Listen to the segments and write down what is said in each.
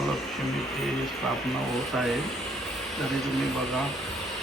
महालक्ष्मीची स्थापना होत आहे. तरी तुम्ही बघा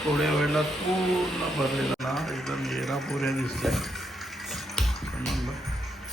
थोड्या वेळात पूर्ण भरलेला ना एकदम येरा पुऱ्या दिसतंय. समजलं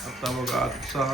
आता बघा आजचा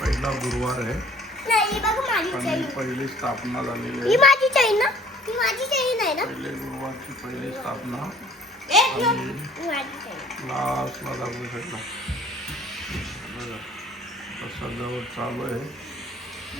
पहिला गुरुवार आहे. ही पहिली स्थापना झालेली आहे. पहिले गुरुवारची पहिली स्थापना. लास्टला दाखवू शकला जवळ चालू आहे.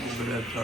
ఉగ్రత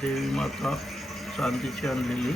దేవి మాత శాంతి చాందిలి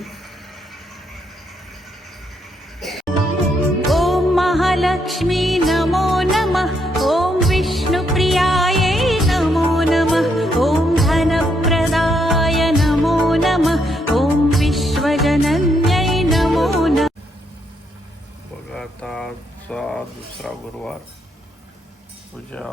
पूजा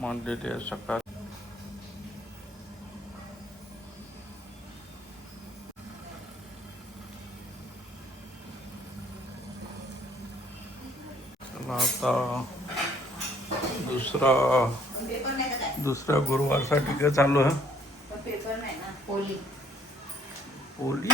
मांडलेली आहे सकाळ. चला आता दुसरा दुसऱ्या गुरुवारसाठी काय चालू आहे? पोली.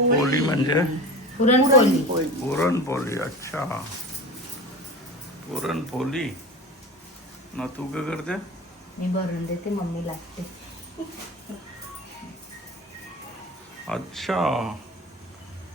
पोली? म्हणजे? पुरणपोळी पुरणपोळी अच्छा. पुरणपोळी ना तू काय करते? मी भरून देते मम्मी लागते. अच्छा.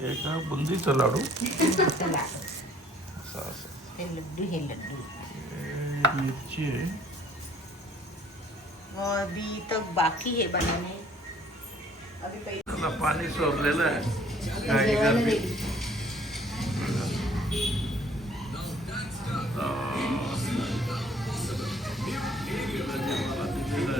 हे का बुंदीचं लाडू. असं असं. ते लड्डू हे लड्डू. हे मिरची आहे. अभी तक बाकी है बनाने. अभी पहले त्याला पाणी सोडलेलं आहे. काही गर्दी पाणी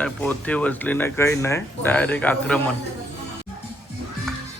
नाही पोथी वचली नाही काही नाही. डायरेक्ट आक्रमण.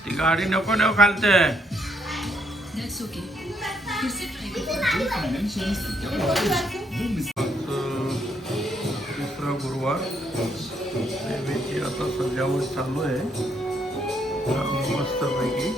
ती गाडी नको नको खालते. तिसरा गुरुवार. देवीची आता सजावट चालू आहे. मस्तपैकी.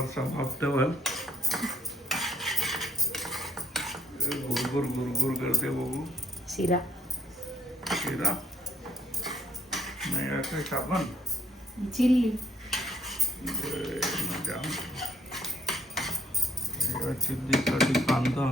गुरुवार समाप्त होईल गुरगुर गुरगुर करते बघू. शिरा. शिरा. नाही काय साबण. चिल्ली. चिल्लीसाठी कांदा.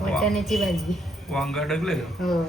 वाटाण्याची भाजी. वांगा डगले का? हो.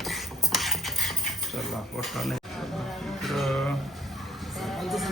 चला वाटाणे.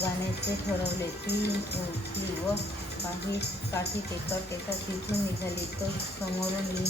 जाण्याचे ठरवले. ती उठली व काही काठी टेकत टेकत तिथून निघाली. तर समोरून मी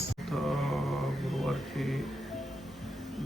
गुरुवारची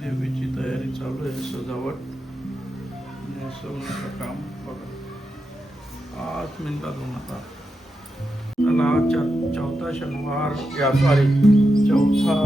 देवीची तयारी चालू आहे सजावट. नेसवण्याचं काम बघा. पाच मिनिटात होणार आता त्याला चौथा शनिवार या सॉरी चौथा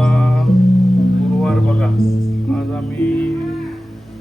गुरुवार बघा. आज आम्ही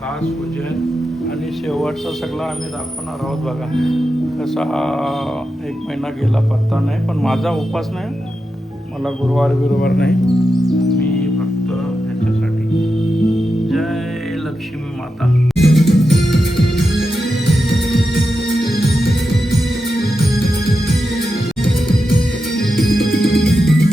लास्ट म्हणजे, उज्जैन आणि शेवटचा सगळा आम्ही दाखवणार आहोत बघा. कसा हा एक महिना गेला पत्ता नाही पण माझा उपास नाही. मला गुरुवार गुरुवार नाही.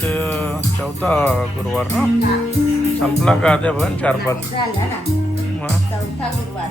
आता चौथे गुरुवार ना? संपला का ते पण चार पाच. चौथा गुरुवार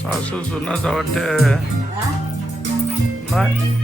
सासू सुनाचं वाटते? नाही.